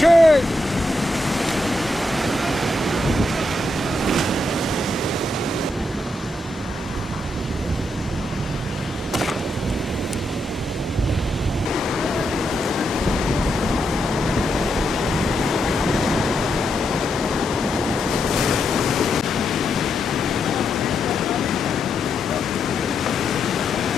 Good.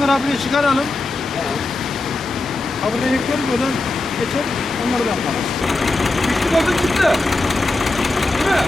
Bunları abiye çıkaralım. Abiye yıkıyoruz buradan geçer. Onları da yaparız. Güçlü bakın çıktı. Değil mi?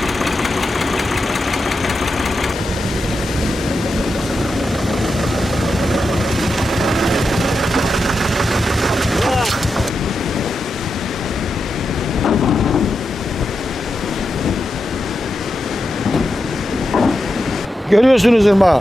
Görüyorsunuz ırmağı.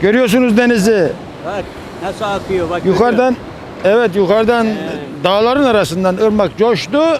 Görüyorsunuz denizi. Bak nasıl akıyor bak. Yukarıdan evet yukarıdan Ee. dağların arasından ırmak coştu Geliyor.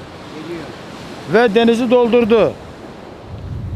ve denizi doldurdu.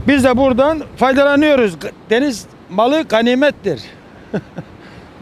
Biz de buradan faydalanıyoruz. Deniz malı ganimettir.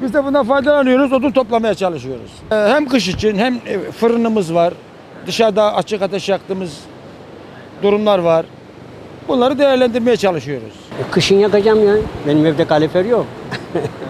Biz de bundan faydalanıyoruz, odun toplamaya çalışıyoruz. Ee, hem kış için hem e, fırınımız var. Dışarıda açık ateş yaktığımız durumlar var. Bunları değerlendirmeye çalışıyoruz. E, Kışın yakacağım ya. Benim evde kalefer yok.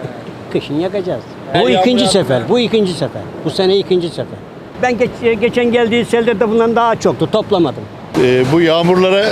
kışın yakacağız. Bu ikinci sefer, bu ikinci sefer. Bu sene ikinci sefer. Ben geç, geçen geldiği sellerde bundan daha çoktu, toplamadım. Ee, bu yağmurlara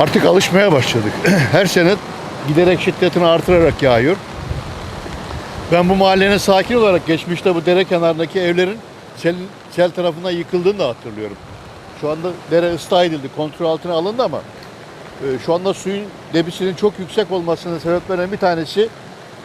artık alışmaya başladık. Her sene giderek şiddetini artırarak yağıyor. Ben bu mahallenin sakin olarak geçmişte bu dere kenarındaki evlerin sel, sel tarafından yıkıldığını da hatırlıyorum. Şu anda dere ıslah edildi, kontrol altına alındı ama e, şu anda suyun debisinin çok yüksek olmasının sebeplerinden bir tanesi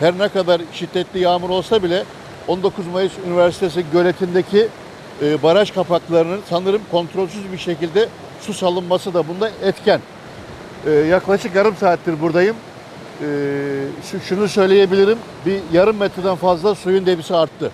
her ne kadar şiddetli yağmur olsa bile 19 Mayıs Üniversitesi göletindeki e, baraj kapaklarının sanırım kontrolsüz bir şekilde su salınması da bunda etken. E, yaklaşık yarım saattir buradayım. E, şunu söyleyebilirim, bir yarım metreden fazla suyun debisi arttı.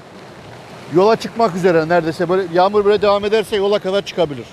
Yola çıkmak üzere neredeyse böyle yağmur böyle devam ederse yola kadar çıkabilir.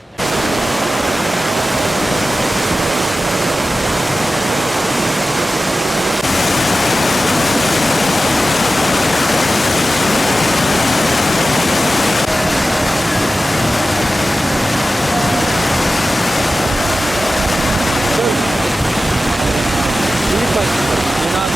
Yunan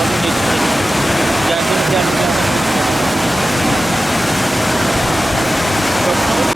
onu geçti. Geldiğimiz yerden.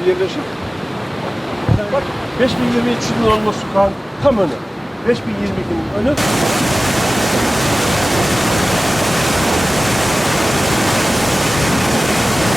Yerleşim. Bak 5023 yılında olma sokağın tam önü. 5022'nin önü.